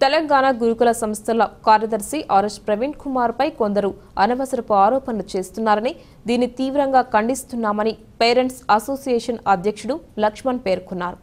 తెలంగాణ గురుకుల సంస్థల కార్యదర్శి ఆర్ఎస్ ప్రవీణ్ కుమార్ పై కొందరు అనవసరపు ఆరోపణలు చేస్తున్నారని దీన్ని తీవ్రంగా ఖండిస్తున్నామని పేరెంట్స్ అసోసియేషన్ అధ్యక్షుడు లక్ష్మణ్ పేర్కొన్నారు.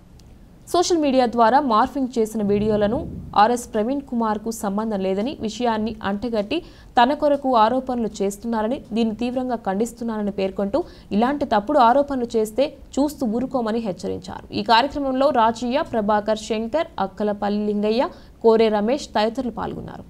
సోషల్ మీడియా ద్వారా మార్ఫింగ్ చేసిన వీడియోలను ఆర్ఎస్ ప్రవీణ్ కుమార్కు సంబంధం లేదని విషయాన్ని అంటగట్టి తన కొరకు ఆరోపణలు చేస్తున్నారని దీన్ని తీవ్రంగా ఖండిస్తున్నానని పేర్కొంటూ ఇలాంటి తప్పుడు ఆరోపణలు చేస్తే చూస్తూ ఊరుకోమని హెచ్చరించారు. ఈ కార్యక్రమంలో రాజయ్య ప్రభాకర్ శంకర్ అక్కలపల్లి లింగయ్య కోరే రమేష్ తదితరులు పాల్గొన్నారు.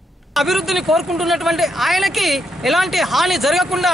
అభివృద్ధిని కోరుకుంటున్నటువంటి ఆయనకి ఎలాంటి హాని జరగకుండా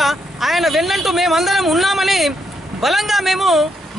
ఆయన వెన్నంటూ మేమందరం ఉన్నామని బలంగా మేము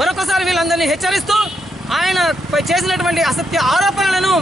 మరొకసారి వీళ్ళందరినీ హెచ్చరిస్తూ ఆయనపై చేసినటువంటి అసత్య ఆరోపణలను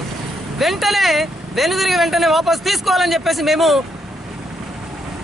వెంటనే వెనుదిరిగి వెంటనే వాపసు తీసుకోవాలని చెప్పేసి మేము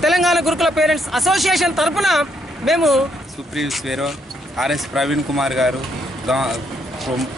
తెలంగాణ గురుకుల పేరెంట్స్ అసోసియేషన్ తరఫున మేము supreme Swaero R S Praveen Kumar గారు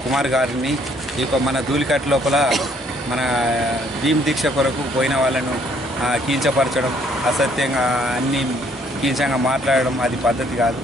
కుమార్ గారిని ఈ మన ధూళికట్ లోపల మన భీమ్ దీక్ష కొరకు పోయిన వాళ్ళను ఆ, కీంచపరచడం అసత్యంగా అన్ని కీంచంగా మాట్లాడడం అది పద్ధతి కాదు.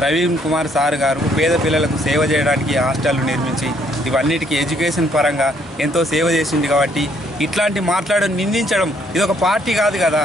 ప్రవీణ్ కుమార్ సార్ గారు పేద పిల్లలకు సేవ చేయడానికి హాస్టళ్ళు నిర్మించి ఇవన్నిటికీ ఎడ్యుకేషన్ పరంగా ఎంతో సేవ చేసింది కాబట్టి ఇట్లాంటి మాట్లాడడం నిందించడం ఇది ఒక పార్టీ కాదు కదా.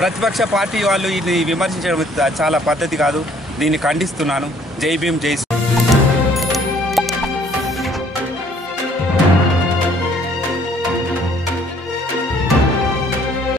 ప్రతిపక్ష పార్టీ వాళ్ళు ఇది విమర్శించడం చాలా పద్ధతి కాదు. దీన్ని ఖండిస్తున్నాను. జై భీమ్ జై శ్రీ